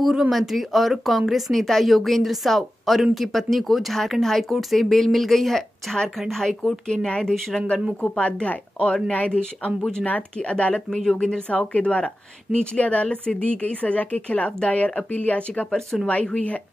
पूर्व मंत्री और कांग्रेस नेता योगेंद्र साव और उनकी पत्नी को झारखंड हाईकोर्ट से बेल मिल गई है। झारखंड हाईकोर्ट के न्यायाधीश रंगन मुखोपाध्याय और न्यायाधीश अंबुजनाथ की अदालत में योगेंद्र साव के द्वारा निचली अदालत से दी गई सजा के खिलाफ दायर अपील याचिका पर सुनवाई हुई है।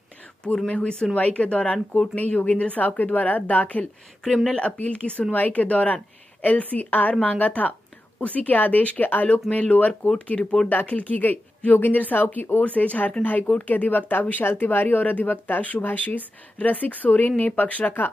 पूर्व में हुई सुनवाई के दौरान कोर्ट ने योगेंद्र साव के द्वारा दाखिल क्रिमिनल अपील की सुनवाई के दौरान एलसीआर मांगा था। उसी के आदेश के आलोक में लोअर कोर्ट की रिपोर्ट दाखिल की गई। योगेंद्र साव की ओर से झारखंड हाईकोर्ट के अधिवक्ता विशाल तिवारी और अधिवक्ता शुभाशीष रसिक सोरेन ने पक्ष रखा।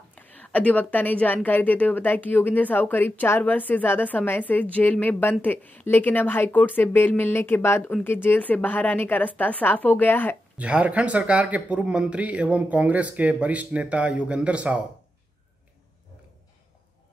अधिवक्ता ने जानकारी देते हुए बताया कि योगेंद्र साहू करीब चार वर्ष से ज़्यादा समय से जेल में बंद थे, लेकिन अब हाईकोर्ट से बेल मिलने के बाद उनके जेल से बाहर आने का रास्ता साफ़ हो गया है। झारखंड सरकार के पूर्व मंत्री एवं कांग्रेस के वरिष्ठ नेता योगेंद्र साव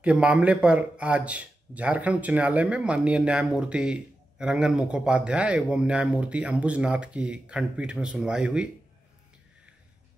के मामले पर आज झारखंड उच्च न्यायालय में माननीय न्यायमूर्ति रंगन मुखोपाध्याय एवं न्यायमूर्ति अंबुजनाथ की खंडपीठ में सुनवाई हुई।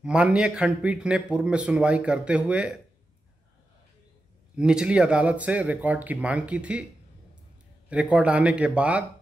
माननीय खंडपीठ ने पूर्व में सुनवाई करते हुए निचली अदालत से रिकॉर्ड की मांग की थी। रिकॉर्ड आने के बाद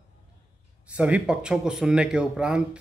सभी पक्षों को सुनने के उपरांत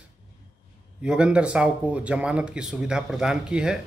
योगेंद्र साव को जमानत की सुविधा प्रदान की है।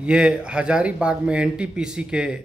ये हजारीबाग में एनटीपीसी के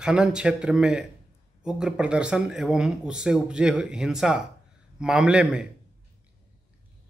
खनन क्षेत्र में उग्र प्रदर्शन एवं उससे उपजे हिंसा मामले में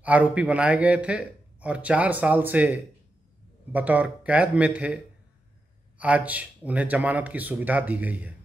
आरोपी बनाए गए थे और चार साल से बतौर कैद में थे। आज उन्हें जमानत की सुविधा दी गई है।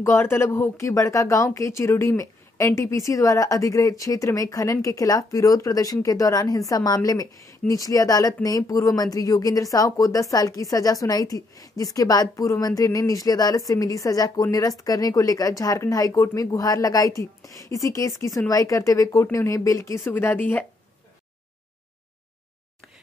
गौरतलब हो कि बड़का गाँव के चिरुडी में एनटीपीसी द्वारा अधिग्रहित क्षेत्र में खनन के खिलाफ विरोध प्रदर्शन के दौरान हिंसा मामले में निचली अदालत ने पूर्व मंत्री योगेंद्र साव को 10 साल की सजा सुनाई थी, जिसके बाद पूर्व मंत्री ने निचली अदालत से मिली सजा को निरस्त करने को लेकर झारखंड हाईकोर्ट में गुहार लगाई थी। इसी केस की सुनवाई करते हुए कोर्ट ने उन्हें बेल की सुविधा दी है।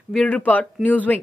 Bureau report, News Wing.